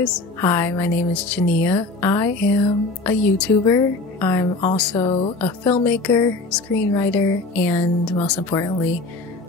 Hi, my name is Jania. I am a YouTuber. I'm also a filmmaker, screenwriter, and most importantly,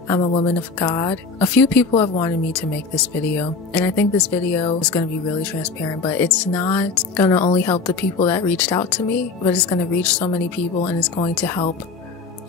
I'm a woman of God. A few people have wanted me to make this video, and I think this video is going to be really transparent, but it's not going to only help the people that reached out to me, but it's going to reach so many people and it's going to help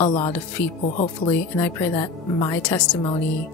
a lot of people, hopefully. And I pray that my testimony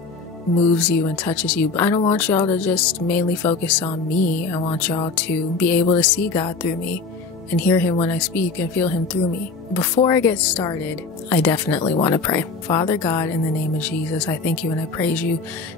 moves you and touches you. But I don't want y'all to just mainly focus on me. I want y'all to be able to see God through me and hear Him when I speak and feel Him through me. Before I get started, I definitely want to pray. Father God, in the name of Jesus, I thank you and I praise you.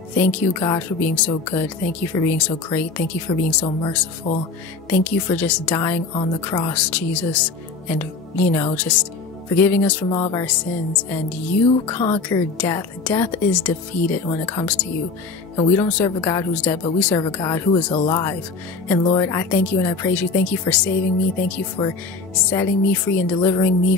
Thank you, God, for being so good. Thank you for being so great. Thank you for being so merciful. Thank you for just dying on the cross, Jesus, and, you know, just forgiving us from all of our sins, and you conquered death. Death is defeated when it comes to you. And we don't serve a God who's dead, but we serve a God who is alive. And Lord, I thank you and I praise you. Thank you for saving me. Thank you for setting me free and delivering me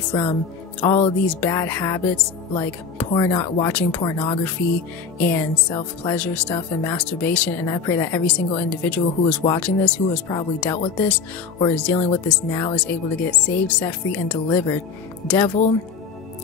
from all of these bad habits like porn watching pornography and self-pleasure stuff and masturbation and i pray that every single individual who is watching this who has probably dealt with this or is dealing with this now is able to get saved set free and delivered devil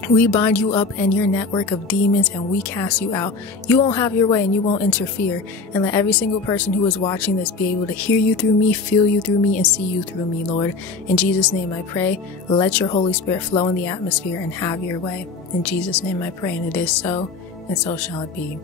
we bind you up in your network of demons and we cast you out. You won't have your way and you won't interfere. And let every single person who is watching this be able to hear you through me, feel you through me, and see you through me, Lord. In Jesus' name I pray. Let your Holy Spirit flow in the atmosphere and have your way. In Jesus' name I pray, and it is so, and so shall it be.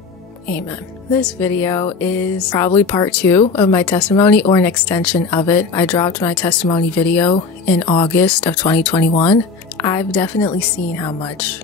Amen. This video is probably part two of my testimony or an extension of it. I dropped my testimony video in August of 2021 I've definitely seen how much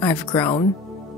I've grown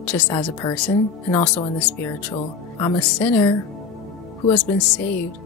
just as a person and also in the spiritual. I'm a sinner who has been saved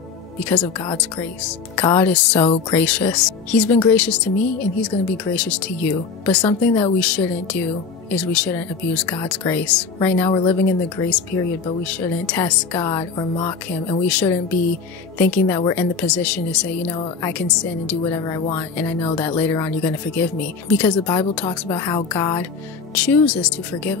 because of God's grace. God is so gracious. He's been gracious to me and he's going to be gracious to you. But something that we shouldn't do is we shouldn't abuse God's grace. Right now, we're living in the grace period, but we shouldn't test God or mock Him. And we shouldn't be thinking that we're in the position to say, you know, I can sin and do whatever I want. And I know that later on you're going to forgive me. Because the Bible talks about how God chooses to forgive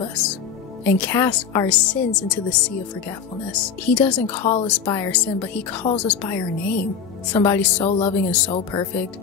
us and cast our sins into the sea of forgetfulness. He doesn't call us by our sin, but He calls us by our name. Somebody so loving and so perfect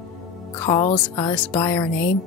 calls us by our name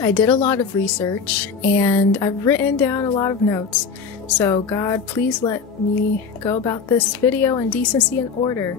I did a lot of research and I've written down a lot of notes. So, God, please let me go about this video in decency and order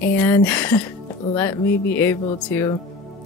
and let me be able to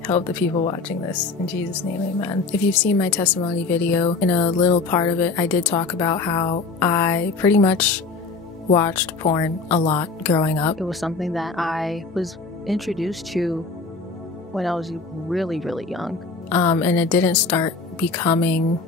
help the people watching this. In Jesus' name, amen. If you've seen my testimony video, in a little part of it, I did talk about how I pretty much watched porn a lot growing up. It was something that I was introduced to when I was really, really young. Um, and it didn't start becoming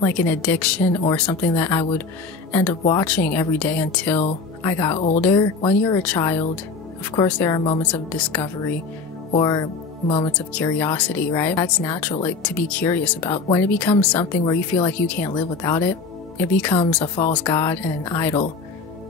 like an addiction or something that I would end up watching every day until I got older. When you're a child, of course, there are moments of discovery or moments of curiosity, right? That's natural, like to be curious about. When it becomes something where you feel like you can't live without it, it becomes a false god and an idol.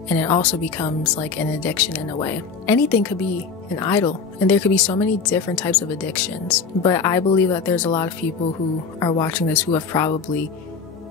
And it also becomes like an addiction in a way. Anything could be an idol. And there could be so many different types of addictions. But I believe that there's a lot of people who are watching this who have probably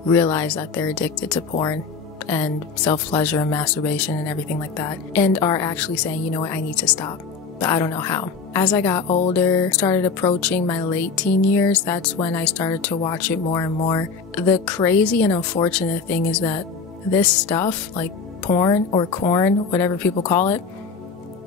realized that they're addicted to porn and self pleasure and masturbation and everything like that, and are actually saying, you know what, I need to stop. But I don't know how. As I got older, started approaching my late teen years, that's when I started to watch it more and more. The crazy and unfortunate thing is that this stuff, like porn or corn, whatever people call it,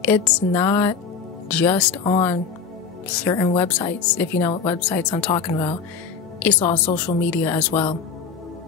it's not just on certain websites, if you know what websites I'm talking about. It's on social media as well.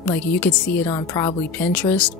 Like you could see it on probably Pinterest,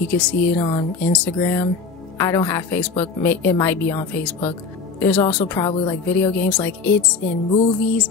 you could see it on Instagram. I don't have Facebook, it might be on Facebook. There's also probably like video games, like it's in movies.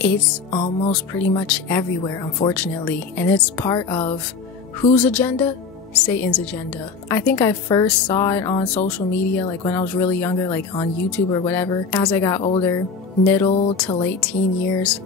It's almost pretty much everywhere, unfortunately. And it's part of whose agenda? Satan's agenda. I think I first saw it on social media, like when I was really younger, like on YouTube or whatever. As I got older, middle to late teen years,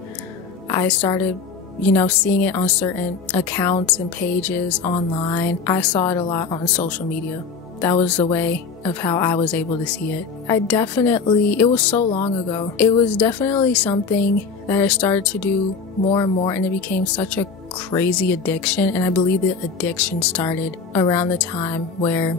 I started, you know, seeing it on certain accounts and pages online. I saw it a lot on social media. That was the way of how I was able to see it. I definitely, it was so long ago. It was definitely something that I started to do more and more, and it became such a crazy addiction. And I believe the addiction started around the time where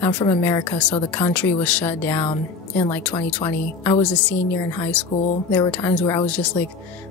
I'm from America, so the country was shut down in like 2020. I was a senior in high school. There were times where I was just like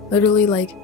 literally like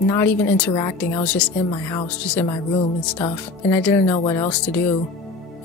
not even interacting. I was just in my house, just in my room and stuff. And I didn't know what else to do.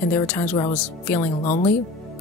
And there were times where I was feeling lonely.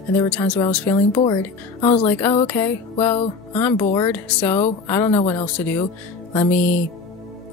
And there were times where I was feeling bored. I was like, oh, okay, well, I'm bored, so I don't know what else to do. Let me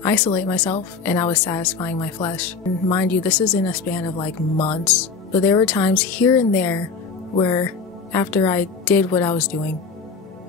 isolate myself. And I was satisfying my flesh. And mind you, this is in a span of like months. But there were times here and there where after I did what I was doing,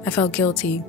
I felt guilty.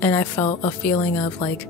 And I felt a feeling of like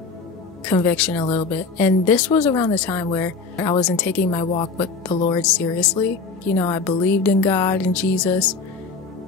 conviction a little bit. And this was around the time where I wasn't taking my walk with the Lord seriously. You know, I believed in God and Jesus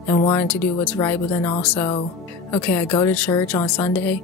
and wanted to do what's right, but then also, okay, I go to church on Sunday,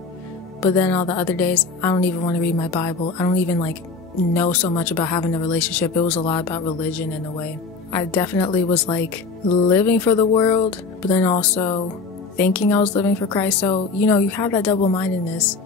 but then all the other days, I don't even want to read my Bible. I don't even like know so much about having a relationship. It was a lot about religion in a way. I definitely was like living for the world, but then also thinking I was living for Christ. So, you know, you have that double mindedness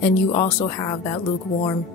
and you also have that lukewarm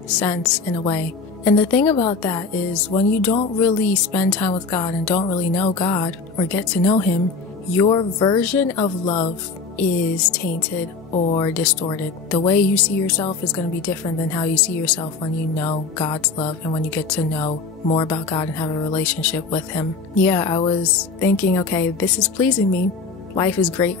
sense in a way. And the thing about that is when you don't really spend time with God and don't really know God or get to know Him, your version of love is tainted or distorted. The way you see yourself is going to be different than how you see yourself when you know God's love and when you get to know more about God and have a relationship with Him. Yeah, I was thinking, okay, this is pleasing me. Life is great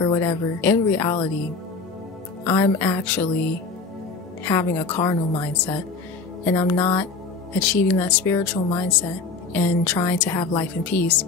or whatever. In reality, I'm actually having a carnal mindset and I'm not achieving that spiritual mindset and trying to have life in peace.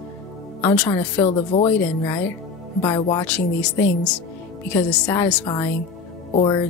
I'm trying to fill the void in, right? By watching these things because it's satisfying or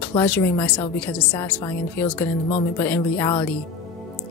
pleasuring myself because it's satisfying and feels good in the moment. But in reality,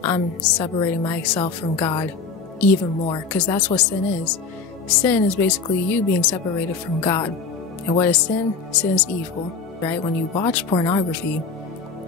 I'm separating myself from God even more because that's what sin is. Sin is basically you being separated from God. And what is sin? Sin is evil, right? When you watch pornography,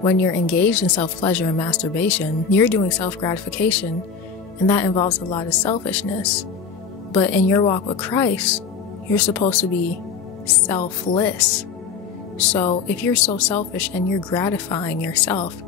when you're engaged in self pleasure and masturbation, you're doing self gratification, and that involves a lot of selfishness. But in your walk with Christ, you're supposed to be selfless. So if you're so selfish and you're gratifying yourself,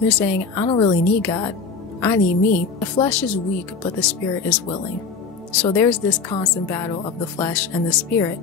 you're saying, I don't really need God. I need me. The flesh is weak, but the spirit is willing. So there's this constant battle of the flesh and the spirit.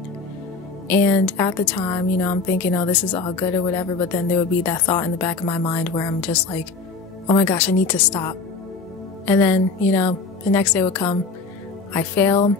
And at the time, you know, I'm thinking, oh, this is all good or whatever. But then there would be that thought in the back of my mind where I'm just like, oh my gosh, I need to stop. And then, you know, the next day would come, I fail,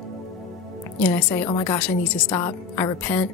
and I say, oh my gosh, I need to stop. I repent,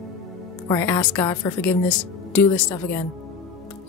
or I ask God for forgiveness, do this stuff again.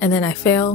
And then I fail,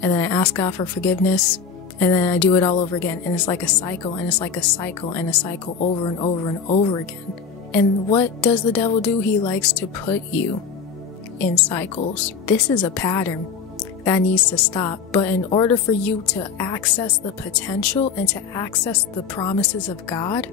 and then I ask God for forgiveness, and then I do it all over again. And it's like a cycle, and it's like a cycle, and a cycle over and over and over again. And what does the devil do? He likes to put you in cycles. This is a pattern that needs to stop. But in order for you to access the potential and to access the promises of God,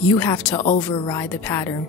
you have to override the pattern.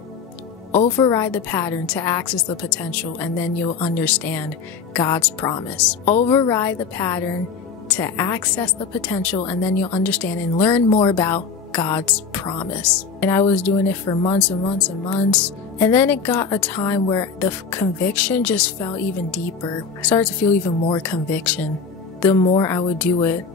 Override the pattern to access the potential, and then you'll understand God's promise. Override the pattern to access the potential, and then you'll understand and learn more about God's promise. And I was doing it for months and months and months. And then it got a time where the conviction just fell even deeper. I started to feel even more conviction. The more I would do it,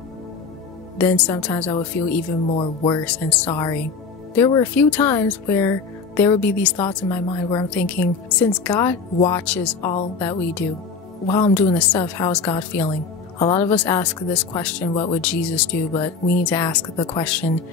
then sometimes I would feel even more worse and sorry. There were a few times where there would be these thoughts in my mind where I'm thinking, since God watches all that we do, while I'm doing this stuff, how is God feeling? A lot of us ask this question, what would Jesus do? But we need to ask the question,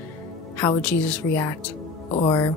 how would Jesus react? Or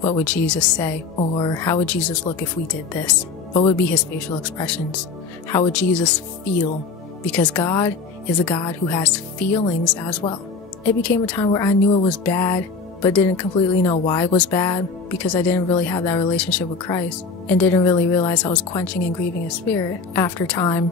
what would Jesus say? Or how would Jesus look if we did this? What would be his facial expressions? How would Jesus feel? Because God is a God who has feelings as well. It became a time where I knew it was bad, but didn't completely know why it was bad because I didn't really have that relationship with Christ and didn't really realize I was quenching and grieving his spirit. After time,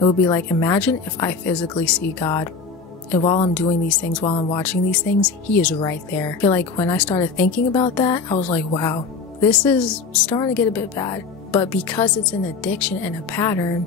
it would be like, imagine if I physically see God and while I'm doing these things, while I'm watching these things, he is right there. I feel like when I started thinking about that, I was like, wow, this is starting to get a bit bad. But because it's an addiction and a pattern,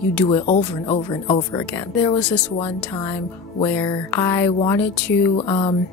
you do it over and over and over again. There was this one time where I wanted to um,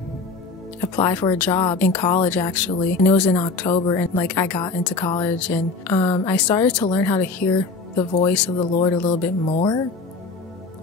apply for a job in college actually, and it was in October, and like I got into college, and um, I started to learn how to hear the voice of the Lord a little bit more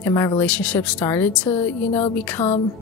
and my relationship started to, you know, become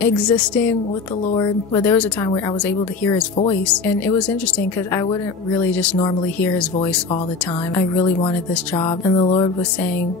existing with the Lord. But there was a time where I was able to hear his voice. And it was interesting because I wouldn't really just normally hear his voice all the time. I really wanted this job. And the Lord was saying,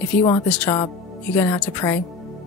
if you want this job, you're to have to pray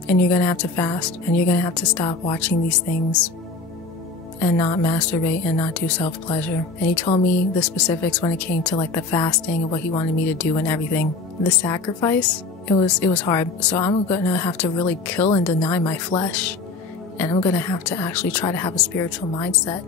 and you're going to have to fast and you're going to have to stop watching these things and not masturbate and not do self pleasure. And he told me the specifics when it came to like the fasting and what he wanted me to do and everything. The sacrifice, it was it was hard. So I'm to have to really kill and deny my flesh. And I'm to have to actually try to have a spiritual mindset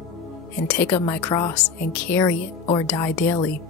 and take up my cross and carry it or die daily.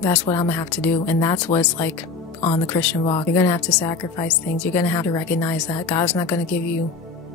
That's what I'm to have to do. And that's what's like on the Christian walk. You're going to have to sacrifice things. You're going to have to recognize that God's not going to give you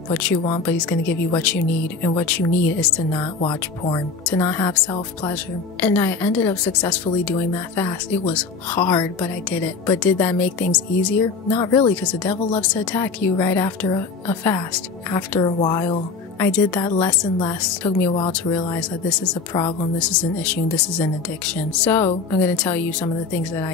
what you want, but He's going to give you what you need. And what you need is to not watch porn, to not have self pleasure. And I ended up successfully doing that fast. It was hard, but I did it. But did that make things easier? Not really, because the devil loves to attack you right after a, a fast. After a while, I did that less and less. It took me a while to realize that this is a problem, this is an issue, this is an addiction. So, I'm going to tell you some of the things that I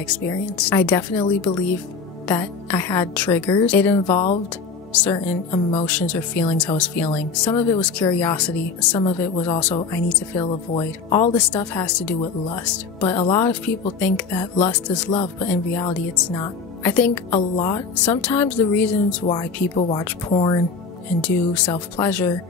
experienced. I definitely believe that I had triggers. It involved certain emotions or feelings I was feeling. Some of it was curiosity, some of it was also I need to fill a void. All this stuff has to do with lust, but a lot of people think that lust is love, but in reality, it's not. I think a lot, sometimes the reasons why people watch porn and do self pleasure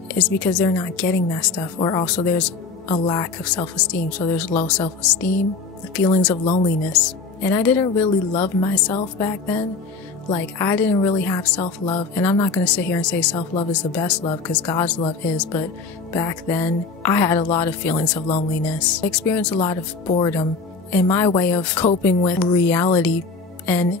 is because they're not getting that stuff, or also there's a lack of self esteem. So there's low self esteem, feelings of loneliness. And I didn't really love myself back then. Like, I didn't really have self love. And I'm not going to sit here and say self love is the best love because God's love is. But back then, I had a lot of feelings of loneliness. I experienced a lot of boredom. And my way of coping with reality and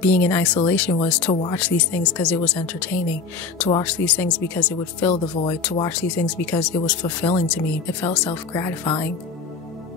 being in isolation was to watch these things because it was entertaining, to watch these things because it would fill the void, to watch these things because it was fulfilling to me. It felt self gratifying.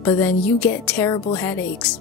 But then you get terrible headaches.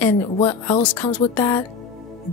And what else comes with that?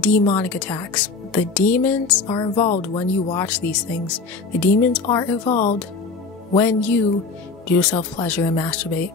Demonic attacks. The demons are involved when you watch these things. The demons are involved when you do self pleasure and masturbate.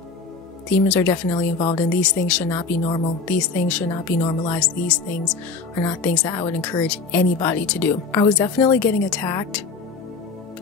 Demons are definitely involved, and these things should not be normal. These things should not be normalized. These things are not things that I would encourage anybody to do. I was definitely getting attacked.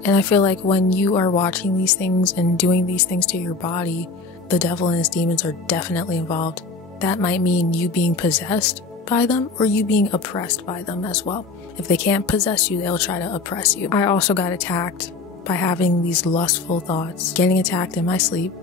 And I feel like when you are watching these things and doing these things to your body, the devil and his demons are definitely involved. That might mean you being possessed by them or you being oppressed by them as well. If they can't possess you, they'll try to oppress you. I also got attacked by having these lustful thoughts, getting attacked in my sleep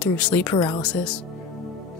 through sleep paralysis,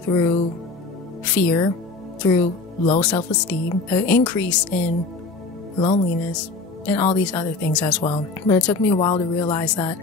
through fear, through low self esteem, an increase in loneliness, and all these other things as well. But it took me a while to realize that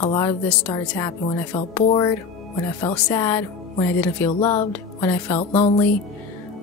a lot of this started to happen when I felt bored, when I felt sad, when I didn't feel loved, when I felt lonely.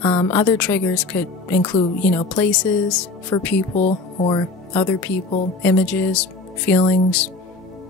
Um, other triggers could include, you know, places for people or other people, images, feelings.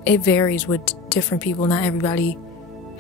It varies with different people. Not everybody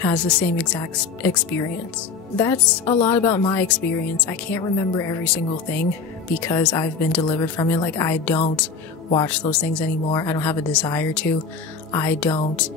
has the same exact experience. That's a lot about my experience. I can't remember every single thing because I've been delivered from it. Like, I don't watch those things anymore. I don't have a desire to. I don't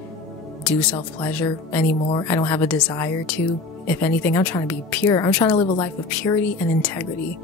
do self pleasure anymore. I don't have a desire to. If anything, I'm trying to be pure. I'm trying to live a life of purity and integrity.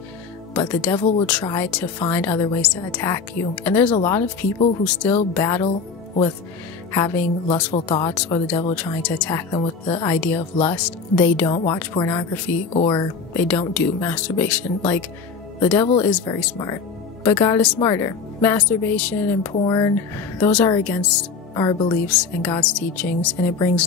But the devil will try to find other ways to attack you. And there's a lot of people who still battle with having lustful thoughts or the devil trying to attack them with the idea of lust, they don't watch pornography or they don't do masturbation. Like, the devil is very smart, but God is smarter. Masturbation and porn, those are against our beliefs and God's teachings, and it brings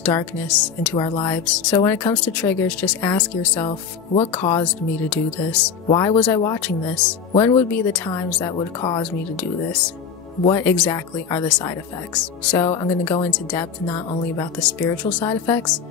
darkness into our lives. So, when it comes to triggers, just ask yourself what caused me to do this? Why was I watching this? When would be the times that would cause me to do this? What exactly are the side effects. So, I'm going to go into depth not only about the spiritual side effects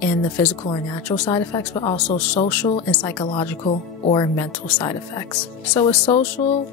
and the physical or natural side effects, but also social and psychological or mental side effects. So, with social,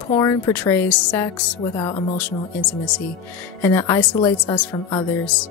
porn portrays sex without emotional intimacy and it isolates us from others,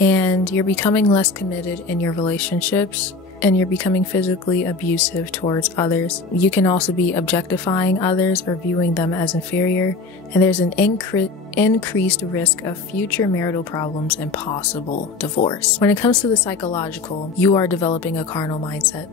and you're becoming less committed in your relationships and you're becoming physically abusive towards others. You can also be objectifying others or viewing them as inferior, and there's an incre- increased risk of future marital problems and possible divorce. When it comes to the psychological, you are developing a carnal mindset.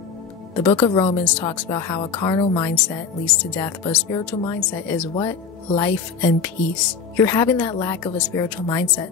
The book of Romans talks about how a carnal mindset leads to death, but a spiritual mindset is what? Life and peace. You're having that lack of a spiritual mindset.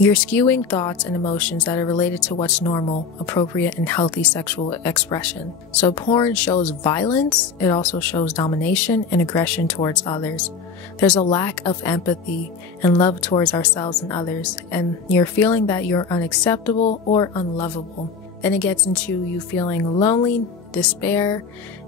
You're skewing thoughts and emotions that are related to what's normal, appropriate, and healthy sexual expression. So, porn shows violence, it also shows domination and aggression towards others. There's a lack of empathy and love towards ourselves and others, and you're feeling that you're unacceptable or unlovable. Then it gets into you feeling lonely, despair,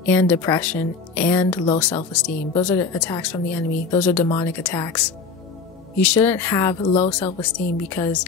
and depression, and low self esteem. Those are attacks from the enemy, those are demonic attacks. You shouldn't have low self esteem because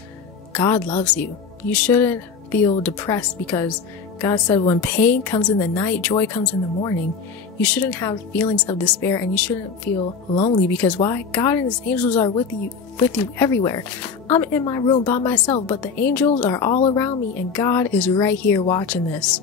God loves you. You shouldn't feel depressed because God said when pain comes in the night, joy comes in the morning. You shouldn't have feelings of despair and you shouldn't feel lonely because why? God and his angels are with you with you everywhere. I'm in my room by myself, but the angels are all around me and God is right here watching this.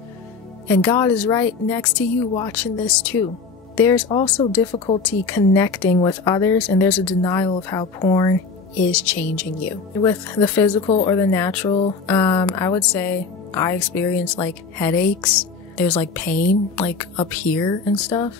And God is right next to you watching this too. There's also difficulty connecting with others, and there's a denial of how porn is changing you. With the physical or the natural, um, I would say I experience like headaches. There's like pain, like up here and stuff.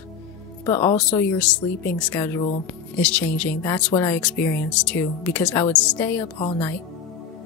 But also, your sleeping schedule is changing. That's what I experienced too, because I would stay up all night,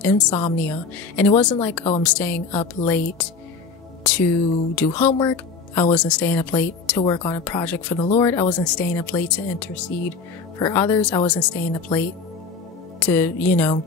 insomnia. And it wasn't like, oh, I'm staying up late to do homework. I wasn't staying up late to work on a project for the Lord. I wasn't staying up late to intercede for others. I wasn't staying up late to, you know,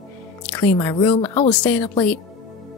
clean my room. I was staying up late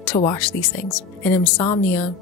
to watch these things. And insomnia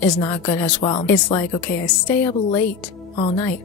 is not good as well. It's like, okay, I stay up late all night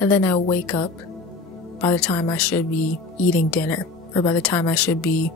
and then I wake up by the time I should be eating dinner or by the time I should be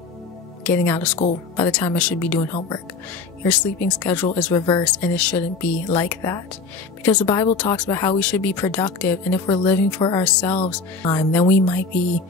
getting out of school, by the time I should be doing homework. Your sleeping schedule is reversed and it shouldn't be like that. Because the Bible talks about how we should be productive and if we're living for ourselves, um, then we might be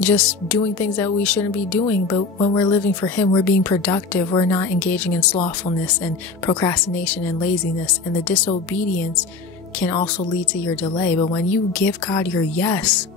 just doing things that we shouldn't be doing. But when we're living for Him, we're being productive. We're not engaging in slothfulness and procrastination and laziness. And the disobedience can also lead to your delay. But when you give God your yes,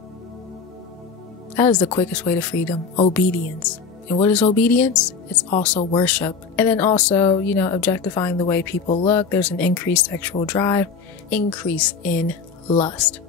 that is the quickest way to freedom obedience. And what is obedience? It's also worship. And then also, you know, objectifying the way people look. There's an increased sexual drive, increase in lust.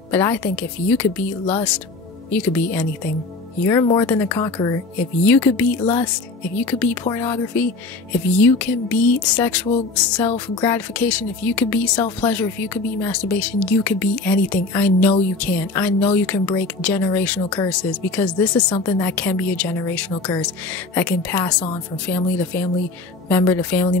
But I think if you could beat lust, you could beat anything. You're more than a conqueror. If you could beat lust, if you could beat pornography, if you can beat sexual self gratification, if you could beat self pleasure, if you could beat masturbation, you could beat anything. I know you can. I know you can break generational curses because this is something that can be a generational curse that can pass on from family to family member to family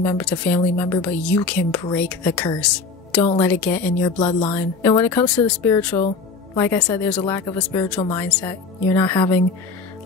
member to family member, but you can break the curse. Don't let it get in your bloodline. And when it comes to the spiritual, like I said, there's a lack of a spiritual mindset. You're not having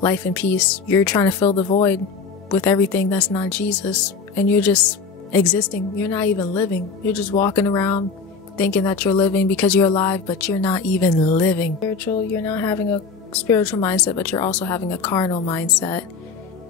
life and peace. You're trying to fill the void with everything that's not Jesus. And you're just existing. You're not even living. You're just walking around thinking that you're living because you're alive, but you're not even living. Spiritual, you're not having a spiritual mindset, but you're also having a carnal mindset.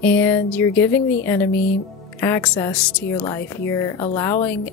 And you're giving the enemy access to your life. You're allowing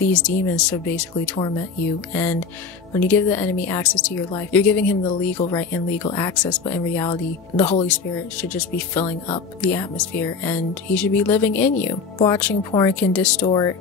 these demons to basically torment you. And when you give the enemy access to your life, you're giving him the legal right and legal access, but in reality, the Holy Spirit should just be filling up the atmosphere and he should be living in you. Watching porn can distort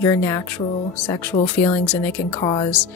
your natural sexual feelings and it can cause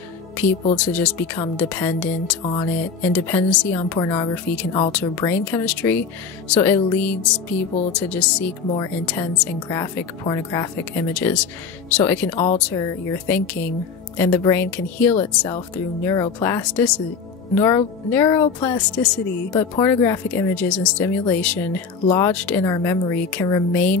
people to just become dependent on it. And dependency on pornography can alter brain chemistry, so it leads people to just seek more intense and graphic pornographic images. So it can alter your thinking, and the brain can heal itself through neuroplasticity neuro- neuroplasticity, but pornographic images and stimulation lodged in our memory can remain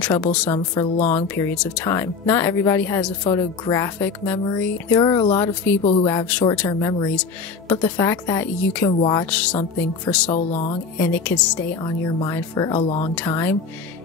troublesome for long periods of time. Not everybody has a photographic memory. There are a lot of people who have short term memories, but the fact that you can watch something for so long and it can stay on your mind for a long time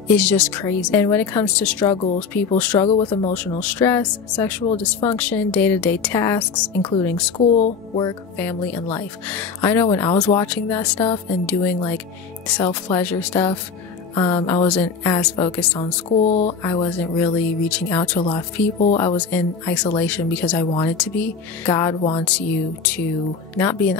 is just crazy. And when it comes to struggles, people struggle with emotional stress, sexual dysfunction, day to day tasks, including school, work, family, and life. I know when I was watching that stuff and doing like self pleasure stuff, um, I wasn't as focused on school. I wasn't really reaching out to a lot of people. I was in isolation because I wanted to be. God wants you to not be in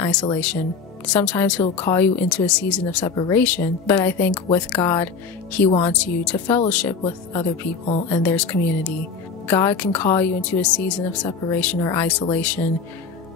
isolation, Sometimes He'll call you into a season of separation, but I think with God, He wants you to fellowship with other people and there's community. God can call you into a season of separation or isolation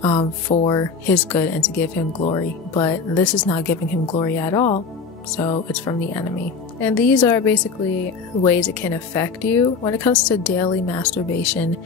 um, for His good and to give Him glory. But this is not giving Him glory at all. So it's from the enemy. And these are basically ways it can affect you. When it comes to daily masturbation,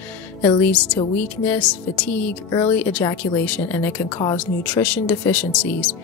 it leads to weakness, fatigue, early ejaculation, and it can cause nutrition deficiencies.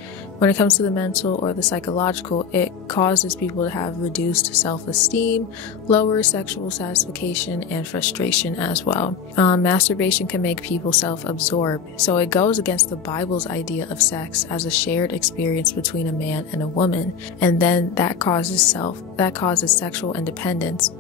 When it comes to the mental or the psychological, it causes people to have reduced self esteem, lower sexual satisfaction, and frustration as well. Um, masturbation can make people self absorbed, so it goes against the Bible's idea of sex as a shared experience between a man and a woman, and then that causes self, that causes sexual independence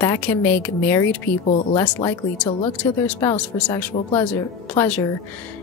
that can make married people less likely to look to their spouse for sexual pleasure, pleasure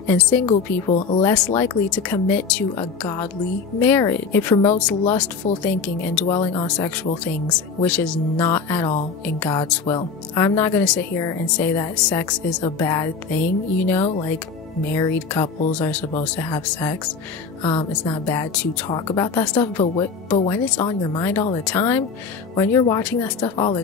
and single people less likely to commit to a godly marriage. It promotes lustful thinking and dwelling on sexual things, which is not at all in God's will. I'm not going to sit here and say that sex is a bad thing, you know, like married couples are supposed to have sex. Um, it's not bad to talk about that stuff, but what, but when it's on your mind all the time, when you're watching that stuff all the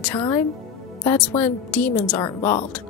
time, that's when demons are involved.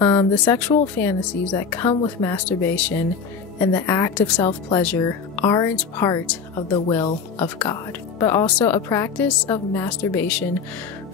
Um, the sexual fantasies that come with masturbation and the act of self pleasure aren't part of the will of God, but also a practice of masturbation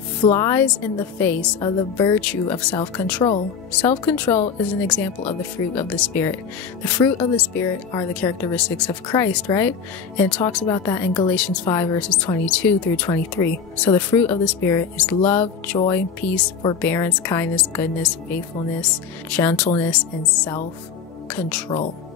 flies in the face of the virtue of self control. Self control is an example of the fruit of the Spirit. The fruit of the Spirit are the characteristics of Christ, right? And it talks about that in Galatians 5, verses 22 through 23. So the fruit of the Spirit is love, joy, peace, forbearance, kindness, goodness, faithfulness, gentleness, and self control.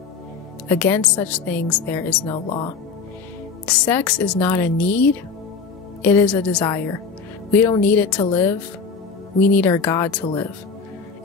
Against such things there is no law. Sex is not a need, it is a desire. We don't need it to live, we need our God to live.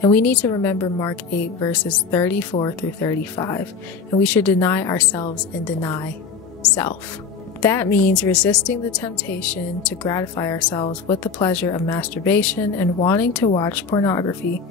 And we need to remember Mark 8, verses 34 through 35. And we should deny ourselves and deny self. That means resisting the temptation to gratify ourselves with the pleasure of masturbation and wanting to watch pornography.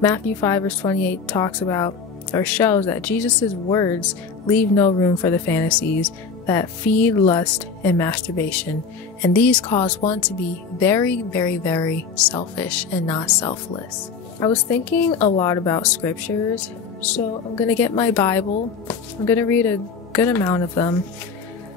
Matthew 5, verse 28 talks about or shows that Jesus' words leave no room for the fantasies that feed lust and masturbation, and these cause one to be very, very, very selfish and not selfless. I was thinking a lot about scriptures, so I'm gonna get my Bible. I'm gonna read a good amount of them.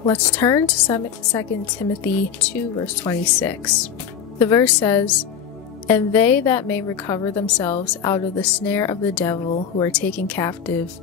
Let's turn to 2 Timothy 2, verse 26. The verse says, And they that may recover themselves out of the snare of the devil who are taken captive,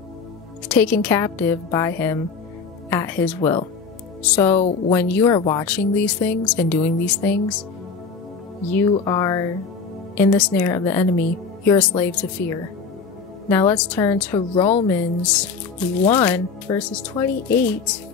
taken captive by him at His will. So when you are watching these things and doing these things, you are in the snare of the enemy. You're a slave to fear. Now let's turn to Romans 1, verses 28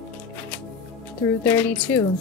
through 32.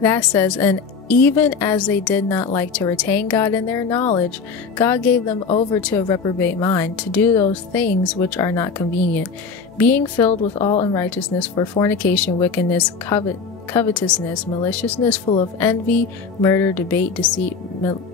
That says, And even as they did not like to retain God in their knowledge, God gave them over to a reprobate mind to do those things which are not convenient, being filled with all unrighteousness for fornication, wickedness, covet, covetousness, maliciousness, full of envy, murder, debate, deceit,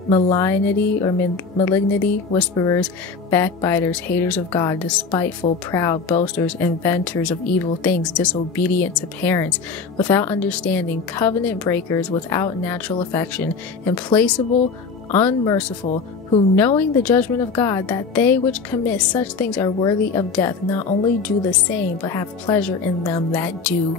malignity or malignity, whisperers, backbiters, haters of God, despiteful, proud, boasters, inventors of evil things, disobedient to parents, without understanding, covenant breakers, without natural affection, implacable, unmerciful, who knowing the judgment of God, that they which commit such things are worthy of death, not only do the same, but have pleasure in them that do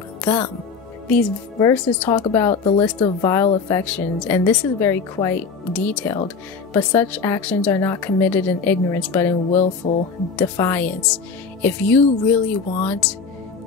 them. These verses talk about the list of vile affections, and this is very quite detailed. But such actions are not committed in ignorance, but in willful defiance. If you really want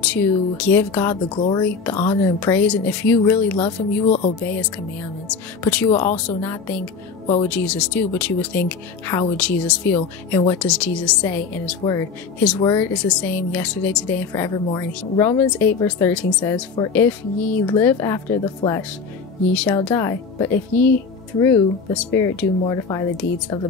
to give God the glory, the honor, and praise. And if you really love Him, you will obey His commandments. But you will also not think, what would Jesus do? But you would think, how would Jesus feel? And what does Jesus say in His Word? His Word is the same yesterday, today, and forevermore. And Romans 8, verse 13 says, For if ye live after the flesh, ye shall die. But if ye through the Spirit do mortify the deeds of the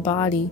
body,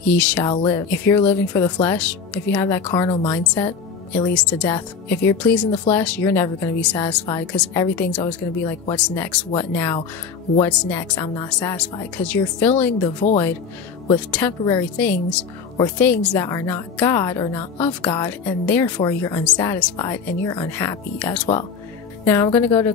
ye shall live. If you're living for the flesh, if you have that carnal mindset, it leads to death. If you're pleasing the flesh, you're never going to be satisfied because everything's always going to be like, what's next? What now? What's next? I'm not satisfied because you're filling the void with temporary things or things that are not God or not of God, and therefore you're unsatisfied and you're unhappy as well. Now I'm going to go to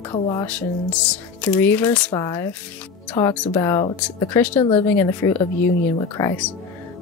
Colossians 3, verse 5. talks about the Christian living and the fruit of union with Christ.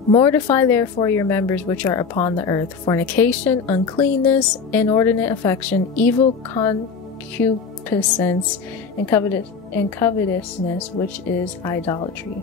Mortify therefore your members which are upon the earth fornication, uncleanness, inordinate affection, evil concupiscence, and, covetous, and covetousness, which is idolatry.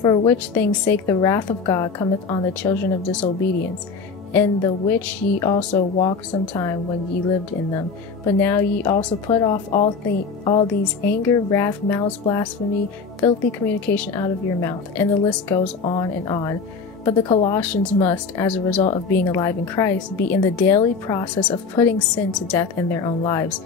For which things sake the wrath of God cometh on the children of disobedience in the which ye also walked some time when ye lived in them. But now ye also put off all th- all these anger, wrath, malice, blasphemy, filthy communication out of your mouth. And the list goes on and on. But the Colossians must, as a result of being alive in Christ, be in the daily process of putting sin to death in their own lives,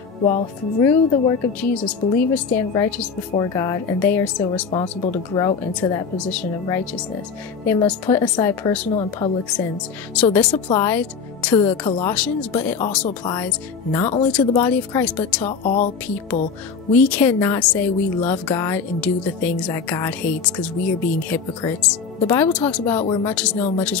while through the work of Jesus, believers stand righteous before God and they are still responsible to grow into that position of righteousness. They must put aside personal and public sins. So this applies to the Colossians, but it also applies not only to the body of Christ, but to all people. We cannot say we love God and do the things that God hates because we are being hypocrites. The Bible talks about where much is known, much is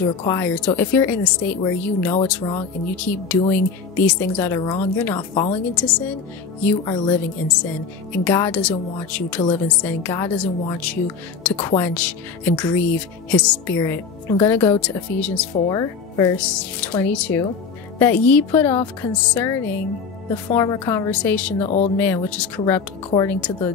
required. So if you're in a state where you know it's wrong and you keep doing these things that are wrong, you're not falling into sin, you are living in sin. And God doesn't want you to live in sin. God doesn't want you to quench and grieve his spirit. I'm going to go to Ephesians 4, verse 22. That ye put off concerning the former conversation, the old man, which is corrupt according to the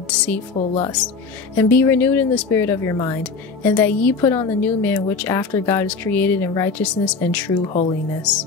deceitful lust, and be renewed in the spirit of your mind, and that ye put on the new man, which after God is created in righteousness and true holiness.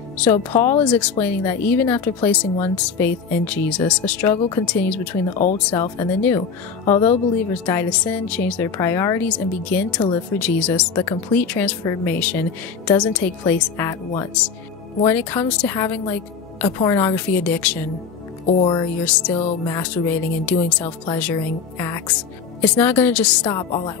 So, Paul is explaining that even after placing one's faith in Jesus, a struggle continues between the old self and the new. Although believers die to sin, change their priorities, and begin to live for Jesus, the complete transformation doesn't take place at once. When it comes to having like a pornography addiction or you're still masturbating and doing self pleasuring acts, it's not going to just stop all at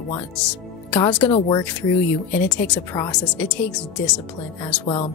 once. God's going to work through you, and it takes a process, it takes discipline as well.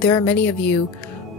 There are many of you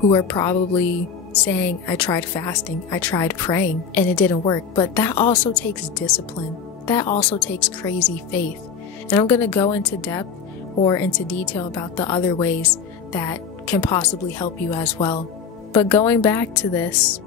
who are probably saying, I tried fasting, I tried praying, and it didn't work. But that also takes discipline, that also takes crazy faith. And I'm going to go into depth or into detail about the other ways that can possibly help you as well. But going back to this,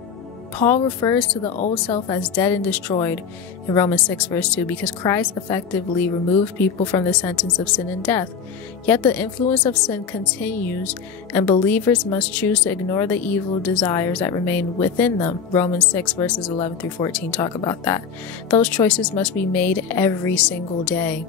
Paul refers to the old self as dead and destroyed in Romans 6, verse 2, because Christ effectively removed people from the sentence of sin and death. Yet the influence of sin continues, and believers must choose to ignore the evil desires that remain within them. Romans 6, verses 11 through 14 talk about that. Those choices must be made every single day,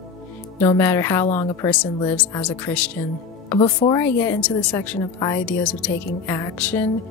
no matter how long a person lives as a Christian. Before I get into the section of ideas of taking action,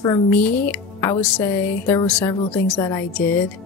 for me, I would say there were several things that I did.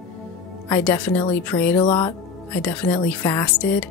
I definitely prayed a lot. I definitely fasted.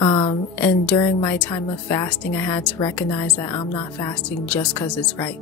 Um, and during my time of fasting, I had to recognize that I'm not fasting just because it's right.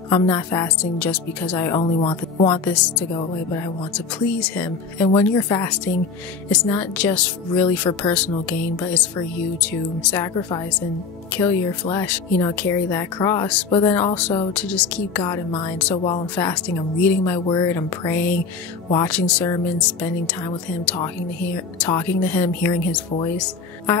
I'm not fasting just because I only want the, want this to go away, but I want to please Him. And when you're fasting, it's not just really for personal gain, but it's for you to sacrifice and kill your flesh, you know, carry that cross, but then also to just keep God in mind. So while I'm fasting, I'm reading my word, I'm praying, watching sermons, spending time with Him, talking to Him, talking to Him, hearing His voice. I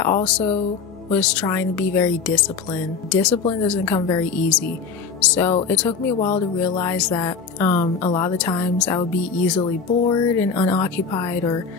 also was trying to be very disciplined. Discipline doesn't come very easy. So it took me a while to realize that um, a lot of the times I would be easily bored and unoccupied or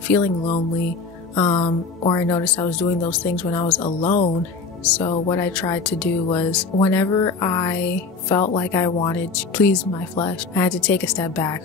feeling lonely. Um, or I noticed I was doing those things when I was alone. So, what I tried to do was whenever I felt like I wanted to please my flesh, I had to take a step back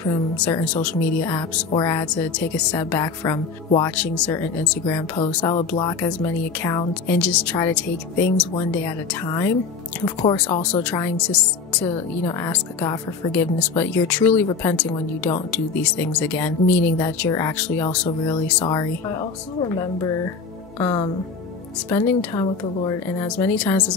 from certain social media apps or I had to take a step back from watching certain Instagram posts. I would block as many accounts and just try to take things one day at a time. Of course, also trying to, to, you know, ask God for forgiveness, but you're truly repenting when you don't do these things again, meaning that you're actually also really sorry. I also remember, um, spending time with the Lord, and as many times as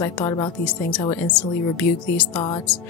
I thought about these things, I would instantly rebuke these thoughts.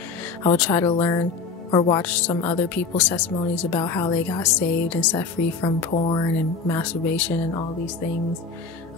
I would try to learn or watch some other people's testimonies about how they got saved and set free from porn and masturbation and all these things.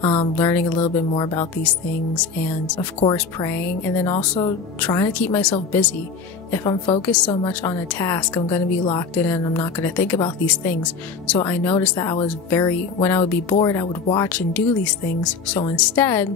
Um, learning a little bit more about these things and of course praying and then also trying to keep myself busy. If I'm focused so much on a task, I'm going to be locked in and I'm not going to think about these things. So I noticed that I was very, when I would be bored, I would watch and do these things. So instead,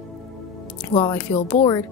while I feel bored,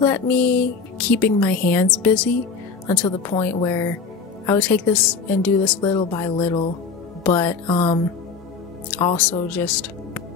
let me keeping my hands busy until the point where I would take this and do this little by little but um, also just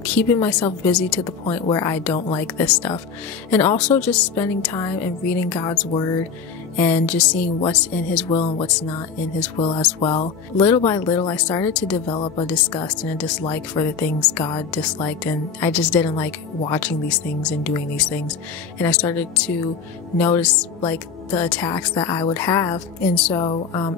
keeping myself busy to the point where I don't like this stuff. And also just spending time and reading God's word and just seeing what's in his will and what's not in his will as well. Little by little, I started to develop a disgust and a dislike for the things God disliked, and I just didn't like watching these things and doing these things. And I started to notice like the attacks that I would have. And so um,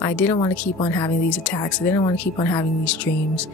I didn't want to keep on having these attacks. I didn't want to keep on having these dreams.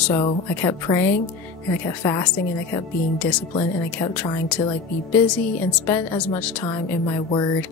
So I kept praying and I kept fasting and I kept being disciplined and I kept trying to like be busy and spend as much time in my word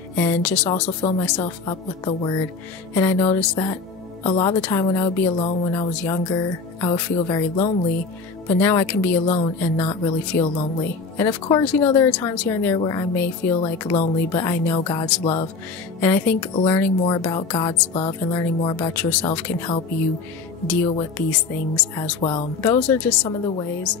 and just also fill myself up with the word. And I noticed that a lot of the time when I would be alone when I was younger, I would feel very lonely, but now I can be alone and not really feel lonely. And of course, you know, there are times here and there where I may feel like lonely, but I know God's love. And I think learning more about God's love and learning more about yourself can help you deal with these things as well. Those are just some of the ways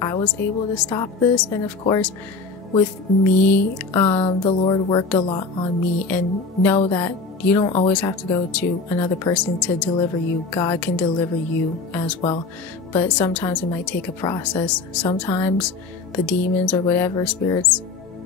I was able to stop this. And of course, with me, um, the Lord worked a lot on me and know that you don't always have to go to another person to deliver you. God can deliver you as well. But sometimes it might take a process. Sometimes the demons or whatever spirits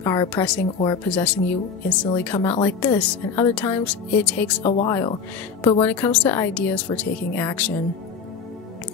are oppressing or possessing you instantly come out like this. And other times it takes a while. But when it comes to ideas for taking action,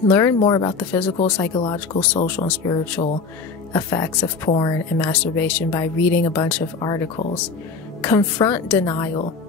learn more about the physical, psychological, social, and spiritual effects of porn and masturbation by reading a bunch of articles. Confront denial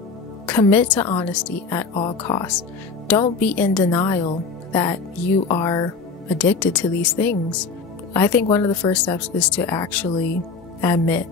Commit to honesty at all costs. Don't be in denial that you are addicted to these things. I think one of the first steps is to actually admit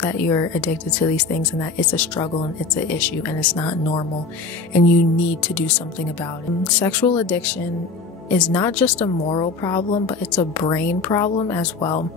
that you're addicted to these things and that it's a struggle and it's an issue and it's not normal and you need to do something about it. Sexual addiction is not just a moral problem, but it's a brain problem as well.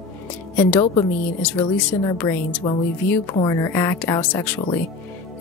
And dopamine is released in our brains when we view porn or act out sexually.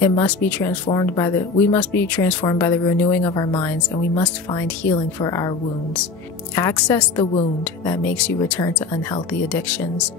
It must be transformed by the we must be transformed by the renewing of our minds and we must find healing for our wounds. Access the wound that makes you return to unhealthy addictions.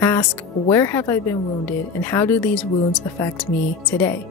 Ask, where have I been wounded and how do these wounds affect me today?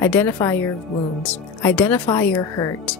Identify your wounds. Identify your hurt.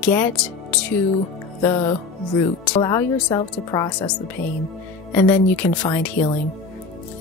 Get to the root. Allow yourself to process the pain and then you can find healing.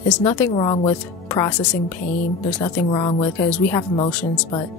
There's nothing wrong with processing pain. There's nothing wrong with because we have emotions, but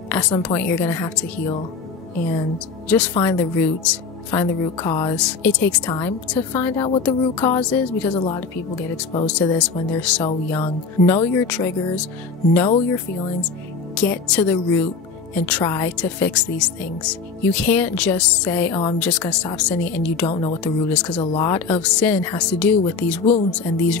at some point you're going to have to heal and just find the root, find the root cause. It takes time to find out what the root cause is because a lot of people get exposed to this when they're so young. Know your triggers, know your feelings, get to the root and try to fix these things. You can't just say, Oh, I'm just going to stop sinning, and you don't know what the root is because a lot of sin has to do with these wounds and these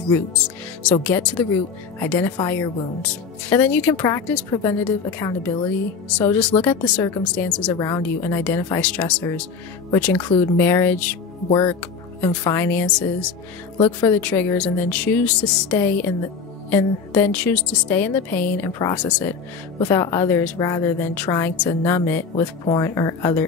roots. So get to the root, identify your wounds. And then you can practice preventative accountability. So just look at the circumstances around you and identify stressors, which include marriage, work, and finances. Look for the triggers and then choose to stay in the and then choose to stay in the pain and process it without others rather than trying to numb it with porn or other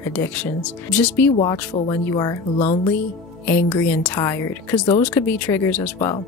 addictions. Just be watchful when you are lonely, angry, and tired, because those could be triggers as well.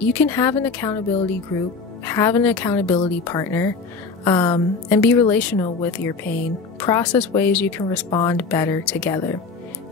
You can have an accountability group, have an accountability partner, um, and be relational with your pain. Process ways you can respond better together.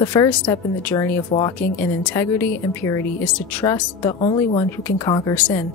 The first step in the journey of walking in integrity and purity is to trust the only one who can conquer sin.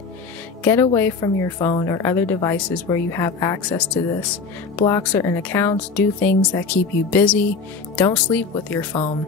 Get away from your phone or other devices where you have access to this. Block certain accounts, do things that keep you busy. Don't sleep with your phone.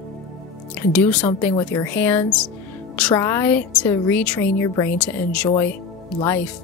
Do something with your hands. Try to retrain your brain to enjoy life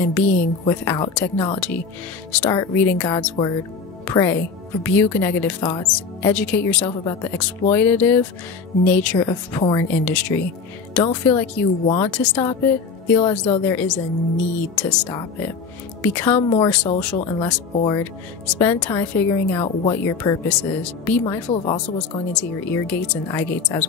and being without technology. Start reading God's Word. Pray rebuke negative thoughts, educate yourself about the exploitative nature of porn industry. Don't feel like you want to stop it, feel as though there is a need to stop it. Become more social and less bored. Spend time figuring out what your purpose is. Be mindful of also what's going into your ear gates and eye gates as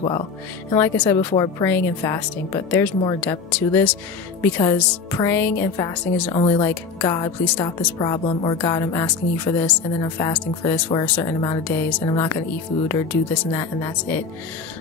well. And like I said before, praying and fasting, but there's more depth to this because praying and fasting is only like, God, please stop this problem, or God, I'm asking you for this, and then I'm fasting for this for a certain amount of days, and I'm not going to eat food or do this and that, and that's it.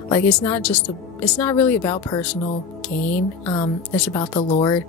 Like, it's not just a, it's not really about personal gain. Um, it's about the Lord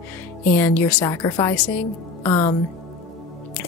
and your sacrificing um,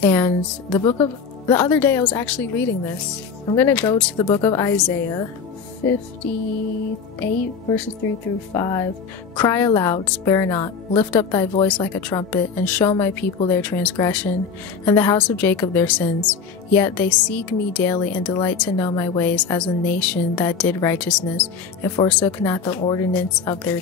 and the book of the other day, I was actually reading this. I'm going to go to the book of Isaiah 58 verses 3 through 5. Cry aloud, spare not, lift up thy voice like a trumpet, and show my people their transgression, and the house of Jacob their sins. Yet they seek me daily and delight to know my ways as a nation that did righteousness, and forsook not the ordinance of their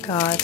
God.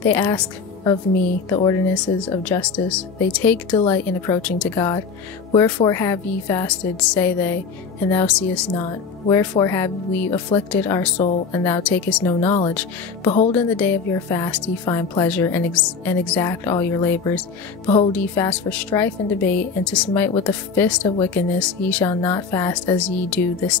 They ask, of me the ordinances of justice. They take delight in approaching to God. Wherefore have ye fasted, say they, and thou seest not? Wherefore have we afflicted our soul, and thou takest no knowledge? Behold, in the day of your fast ye find pleasure, and, ex- and exact all your labors. Behold, ye fast for strife and debate, and to smite with the fist of wickedness. Ye shall not fast as ye do this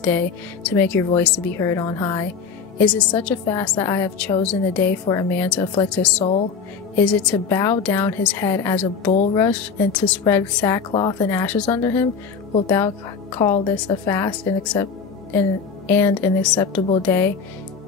day, to make your voice to be heard on high. Is it such a fast that I have chosen a day for a man to afflict his soul? Is it to bow down his head as a bulrush and to spread sackcloth and ashes under him? Wilt thou call this a fast and accept and, and an acceptable day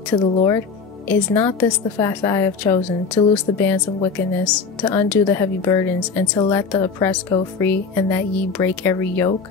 to the Lord? Is not this the fast that I have chosen, to loose the bands of wickedness, to undo the heavy burdens, and to let the oppressed go free, and that ye break every yoke?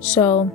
So,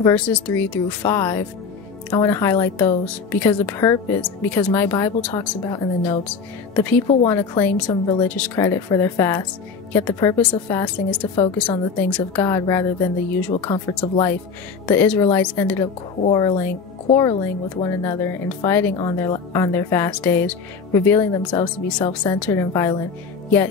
verses 3 through 5 I want to highlight those because the purpose, because my Bible talks about in the notes, the people want to claim some religious credit for their fast. Yet the purpose of fasting is to focus on the things of God rather than the usual comforts of life. The Israelites ended up quarreling, quarreling with one another and fighting on their on their fast days, revealing themselves to be self-centered and violent. Yet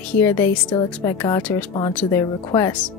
here they still expect God to respond to their requests.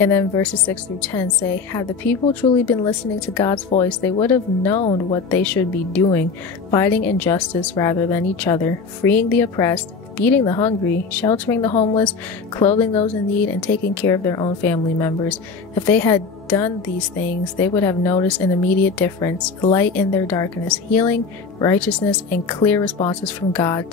And then verses 6 through 10 say, Had the people truly been listening to God's voice, they would have known what they should be doing, fighting injustice rather than each other, freeing the oppressed, feeding the hungry, sheltering the homeless, clothing those in need, and taking care of their own family members. If they had done these things, they would have noticed an immediate difference light in their darkness, healing, righteousness, and clear responses from God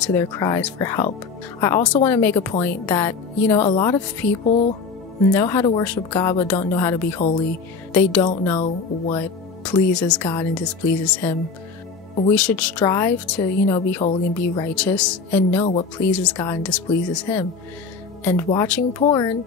to their cries for help. I also want to make a point that, you know, a lot of people know how to worship God but don't know how to be holy. They don't know what pleases God and displeases Him. We should strive to, you know, be holy and be righteous and know what pleases God and displeases Him. And watching porn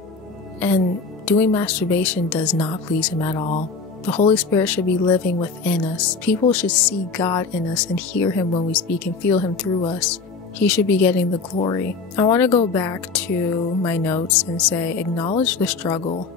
and doing masturbation does not please Him at all. The Holy Spirit should be living within us. People should see God in us and hear Him when we speak and feel Him through us. He should be getting the glory. I want to go back to my notes and say acknowledge the struggle.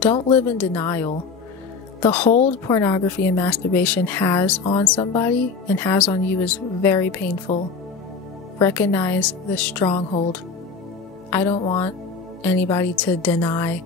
Don't live in denial. The hold pornography and masturbation has on somebody and has on you is very painful. Recognize the stronghold. I don't want anybody to deny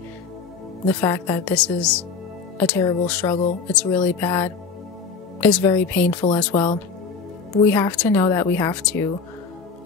the fact that this is a terrible struggle. It's really bad. It's very painful as well. We have to know that we have to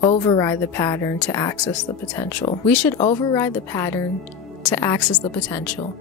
override the pattern to access the potential. We should override the pattern to access the potential.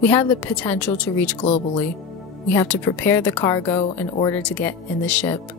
We have the potential to reach globally. We have to prepare the cargo in order to get in the ship.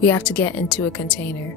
We have to get into a container.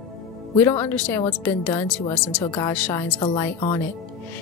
We don't understand what's been done to us until God shines a light on it.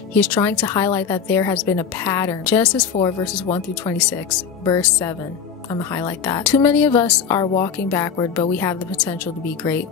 He is trying to highlight that there has been a pattern. Genesis 4, verses 1 through 26, verse 7. I'm gonna highlight that. Too many of us are walking backward, but we have the potential to be great.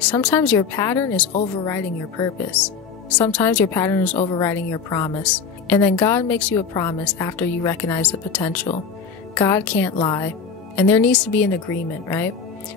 Sometimes your pattern is overriding your purpose. Sometimes your pattern is overriding your promise. And then God makes you a promise after you recognize the potential. God can't lie. And there needs to be an agreement, right?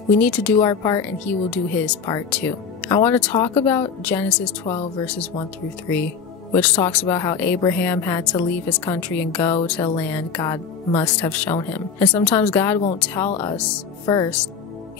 We need to do our part and He will do His part too. I want to talk about Genesis 12, verses 1 through 3, which talks about how Abraham had to leave his country and go to a land God must have shown him. And sometimes God won't tell us first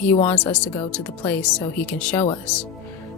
he wants us to go to the place so He can show us.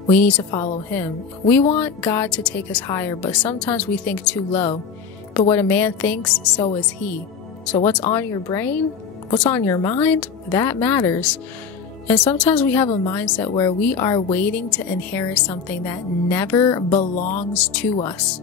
We need to follow Him. We want God to take us higher, but sometimes we think too low. But what a man thinks, so is he. So, what's on your brain? What's on your mind? That matters. And sometimes we have a mindset where we are waiting to inherit something that never belongs to us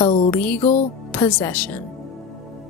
a legal possession.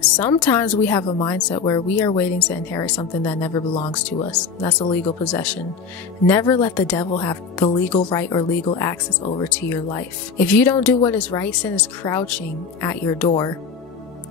Sometimes we have a mindset where we are waiting to inherit something that never belongs to us. That's a legal possession. Never let the devil have the legal right or legal access over to your life. If you don't do what is right, sin is crouching at your door,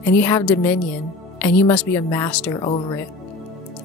and you have dominion, and you must be a master over it.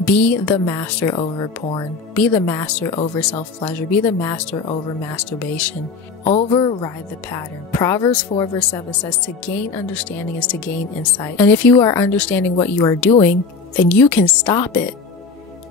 Be the master over porn. Be the master over self pleasure. Be the master over masturbation. Override the pattern. Proverbs 4 verse 7 says to gain understanding is to gain insight. And if you are understanding what you are doing, then you can stop it.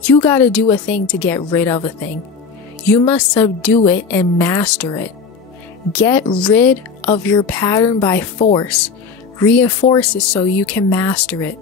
You got to do a thing to get rid of a thing. You must subdue it and master it. Get rid of your pattern by force. Reinforce it so you can master it.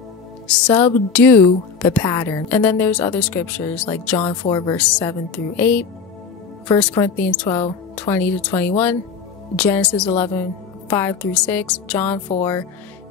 Subdue the pattern. And then there's other scriptures like John 4, verse 7 through 8, 1 Corinthians 12, 20 to 21, Genesis 11, 5 through 6, John 4,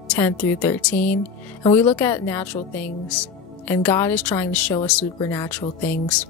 10 through 13. And we look at natural things, and God is trying to show us supernatural things.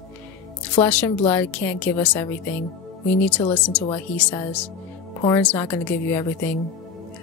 Flesh and blood can't give us everything. We need to listen to what He says. Porn's not going to give you everything.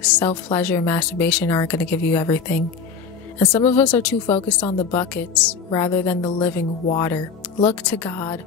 Self pleasure and masturbation aren't going to give you everything. And some of us are too focused on the buckets rather than the living water. Look to God,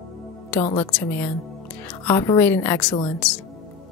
don't look to man. Operate in excellence.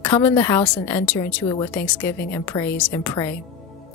Come in the house and enter into it with thanksgiving and praise and pray.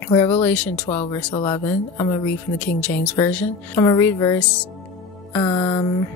Revelation 12, verse 11. I'm going to read from the King James Version. I'm going to read verse um,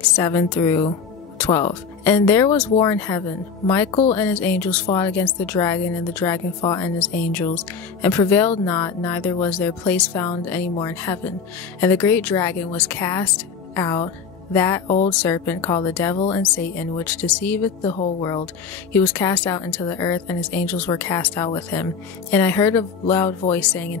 7 through 12. And there was war in heaven. Michael and his angels fought against the dragon, and the dragon fought and his angels, and prevailed not, neither was their place found any more in heaven. And the great dragon was cast out that old serpent called the devil and Satan, which deceiveth the whole world, he was cast out into the earth, and his angels were cast out with him. And I heard a loud voice saying in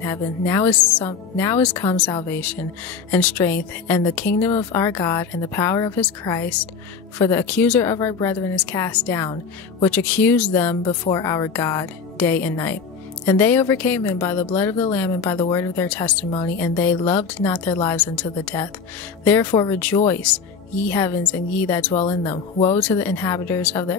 heaven, Now is some, now is come salvation and strength, and the kingdom of our God, and the power of his Christ. For the accuser of our brethren is cast down, which accused them before our God day and night. And they overcame him by the blood of the Lamb and by the word of their testimony, and they loved not their lives unto the death. Therefore rejoice, ye heavens, and ye that dwell in them. Woe to the inhabitants of the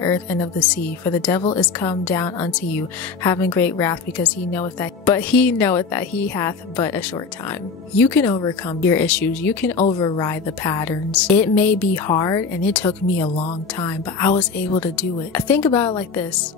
earth and of the sea, for the devil is come down unto you, having great wrath, because he knoweth that, but he knoweth that he hath but a short time. You can overcome your issues. You can override the patterns. It may be hard, and it took me a long time, but I was able to do it. Think about it like this.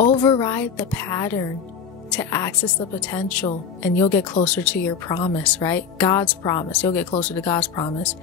Override the pattern to access the potential and you'll get closer to your promise, right? God's promise. You'll get closer to God's promise.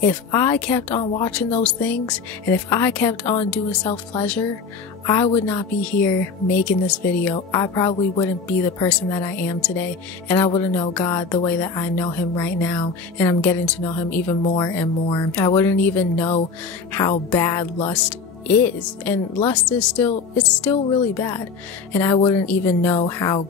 If I kept on watching those things and if I kept on doing self pleasure, I would not be here making this video. I probably wouldn't be the person that I am today and I wouldn't know God the way that I know him right now and I'm getting to know him even more and more. I wouldn't even know how bad lust is and lust is still it's still really bad. And i wouldn't even know how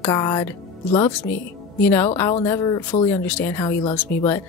god loves me you know? I will never fully understand how he loves me but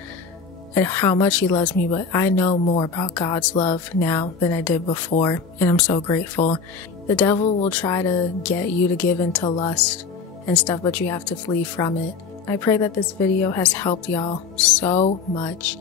and how much he loves me but i know more about god's love now than i did before and i'm so grateful. The devil will try to get you to give into lust and stuff but you have to flee from it. I pray that this video has helped y'all so much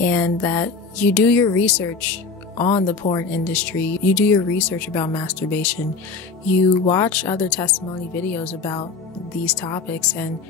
and that you do your research on the porn industry. You do your research about masturbation. You watch other testimony videos about these topics. And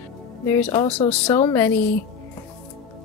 there's also so many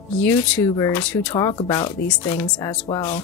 YouTubers who talk about these things as well.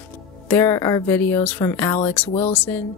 There are videos from Alex Wilson,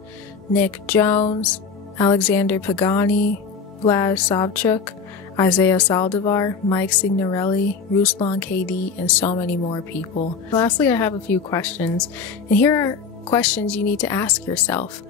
Nick Jones, Alexander Pagani, Vlad Savchuk, Isaiah Saldivar, Mike Signorelli, Ruslan KD, and so many more people. Lastly, I have a few questions, and here are questions you need to ask yourself.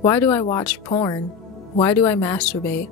Why do I watch porn? Why do I masturbate?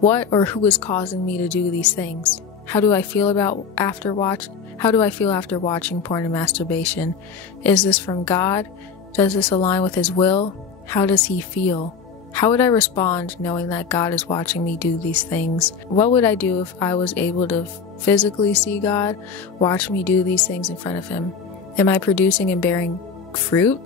What or who is causing me to do these things? How do I feel about after watch? How do I feel after watching porn and masturbation? Is this from God? Does this align with His will? How does He feel? How would I respond knowing that God is watching me do these things? What would I do if I was able to physically see God watch me do these things in front of Him? Am I producing and bearing fruit?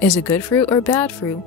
Is it good fruit or bad fruit?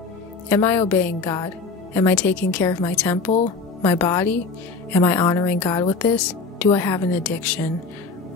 Am I obeying God? Am I taking care of my temple, my body? Am I honoring God with this? Do I have an addiction?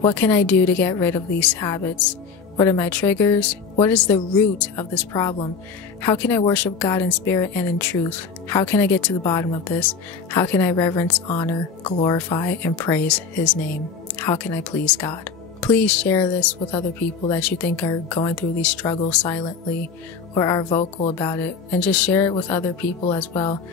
What can I do to get rid of these habits? What are my triggers? What is the root of this problem? How can I worship God in spirit and in truth? How can I get to the bottom of this? How can I reverence, honor, glorify, and praise His name? How can I please God? Please share this with other people that you think are going through these struggles silently or are vocal about it, and just share it with other people as well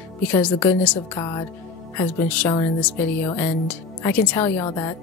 because the goodness of God has been shown in this video. And I can tell y'all that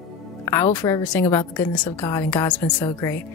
I will forever sing about the goodness of God, and God's been so great.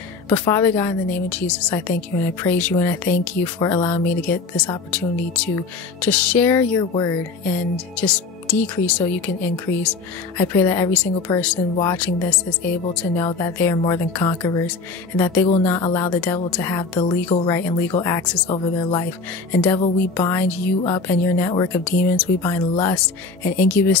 But Father God, in the name of Jesus, I thank you and I praise you and I thank you for allowing me to get this opportunity to just share your word and just decrease so you can increase. I pray that every single person watching this is able to know that they are more than conquerors and that they will not allow the devil to have the legal right and legal access over their life. And devil, we bind you up and your network of demons. We bind lust and incubus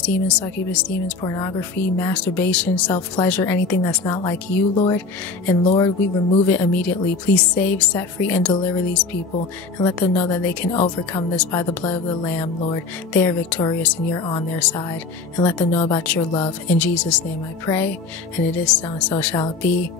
demons, succubus demons, pornography, masturbation, self pleasure, anything that's not like you, Lord. And Lord, we remove it immediately. Please save, set free, and deliver these people and let them know that they can overcome this by the blood of the Lamb, Lord. They are victorious and you're on their side. And let them know about your love. In Jesus' name I pray, and it is so, and so shall it be.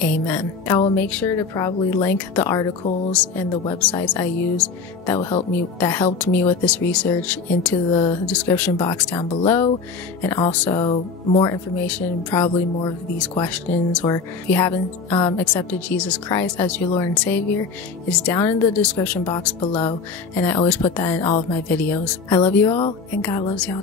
Amen. I will make sure to probably link the articles and the websites I use that will help me that helped me with this research into the description box down below and also more information probably more of these questions or if you haven't um, accepted Jesus Christ as your Lord and Savior is down in the description box below and I always put that in all of my videos. I love you all and God loves y'all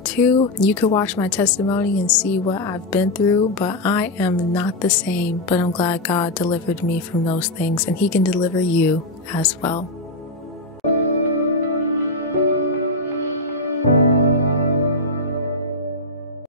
too. You could watch my testimony and see what I've been through but I am not the same but I'm glad God delivered me from those things and He can deliver you as well.